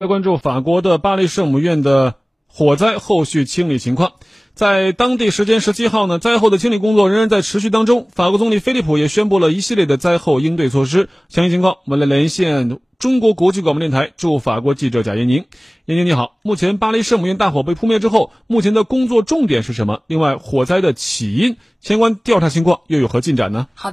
来关注法国的巴黎圣母院的火灾后续清理情况。在当地时间十七号呢，灾后的清理工作仍然在持续当中。法国总理菲利普也宣布了一系列的灾后应对措施。详细情况，我们来连线中国国际广播电台驻法国记者贾燕宁。燕宁你好，目前巴黎圣母院大火被扑灭之后，目前的工作重点是什么？另外，火灾的起因相关调查情况又有何进展呢？好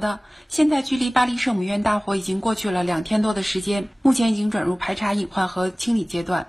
的，现在距离巴黎圣母院大火已经过去了两天多的时间，目前已经转入排查隐患和清理阶段。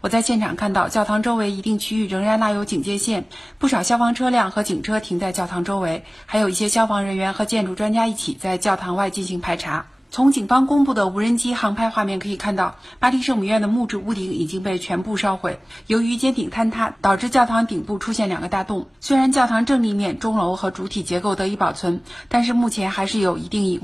我在现场看到，教堂周围一定区域仍然拉有警戒线，不少消防车辆和警车停在教堂周围，还有一些消防人员和建筑专家一起在教堂外进行排查。从警方公布的无人机航拍画面可以看到，巴黎圣母院的木质屋顶已经被全部烧毁。由于尖顶坍塌，导致教堂顶部出现两个大洞。虽然教堂正立面、钟楼和主体结构得以保存，但是目前还是有一定隐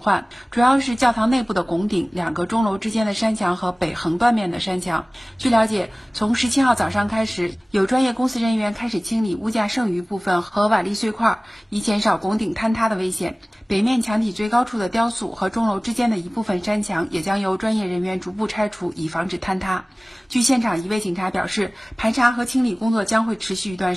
患，主要是教堂内部的拱顶、两个钟楼之间的山墙和北横断面的山墙。据了解，从十七号早上开始，有专业公司人员开始清理屋架剩余部分和瓦砾碎块，以减少拱顶坍塌的危险。北面墙体最高处的雕塑和钟楼之间的一部分山墙也将由专业人员逐步拆除，以防止坍塌。据现场一位警察表示，排查和清理工作将会持续一段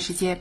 时间。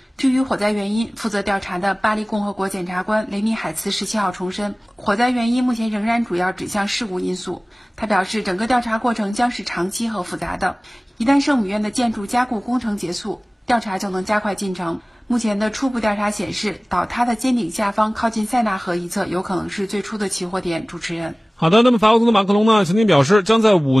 至于火灾原因，负责调查的巴黎共和国检察官雷米海茨十七号重申，火灾原因目前仍然主要指向事故因素。他表示，整个调查过程将是长期和复杂的，一旦圣母院的建筑加固工程结束，调查就能加快进程。目前的初步调查显示，倒塌的尖顶下方靠近塞纳河一侧有可能是最初的起火点。主持人，好的。那么法国总统马克龙呢，曾经表示将在五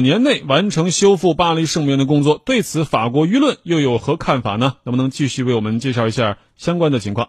年内完成修复巴黎圣母院的工作。对此，法国舆论又有何看法呢？能不能继续为我们介绍一下相关的情况？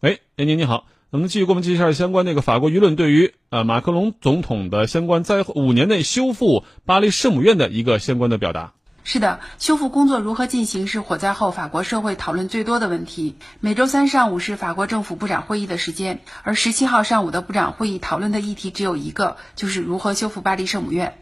喂，严宁你好，能不能继续给我们介绍一下相关那个法国舆论对于呃马克龙总统的相关在五年内修复巴黎圣母院的一个相关的表达？是的，修复工作如何进行是火灾后法国社会讨论最多的问题。每周三上午是法国政府部长会议的时间，而十七号上午的部长会议讨论的议题只有一个，就是如何修复巴黎圣母院。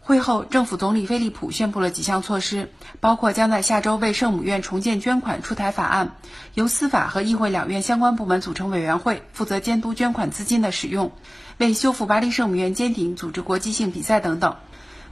会后，政府总理菲利普宣布了几项措施，包括将在下周为圣母院重建捐款出台法案，由司法和议会两院相关部门组成委员会，负责监督捐款资金的使用，为修复巴黎圣母院尖顶组织国际性比赛等等。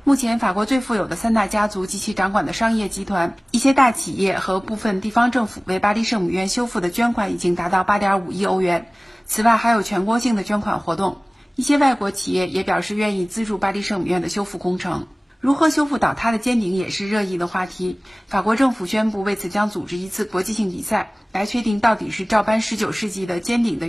目前，法国最富有的三大家族及其掌管的商业集团、一些大企业和部分地方政府为巴黎圣母院修复的捐款已经达到八点五亿欧元。此外，还有全国性的捐款活动。一些外国企业也表示愿意资助巴黎圣母院的修复工程。如何修复倒塌的尖顶也是热议的话题。法国政府宣布为此将组织一次国际性比赛，来确定到底是照搬19世纪的尖顶的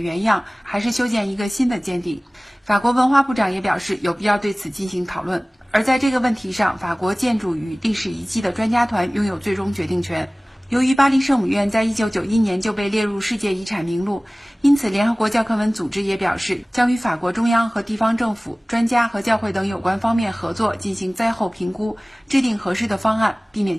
原样，还是修建一个新的尖顶。法国文化部长也表示有必要对此进行讨论。而在这个问题上，法国建筑与历史遗迹的专家团拥有最终决定权。由于巴黎圣母院在一九九一年就被列入世界遗产名录，因此联合国教科文组织也表示，将与法国中央和地方政府、专家和教会等有关方面合作，进行灾后评估，制定合适的方案，避免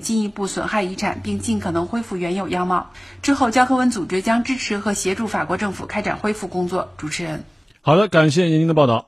进一步损害遗产，并尽可能恢复原有样貌。之后，教科文组织将支持和协助法国政府开展恢复工作。主持人，好的，感谢您的报道。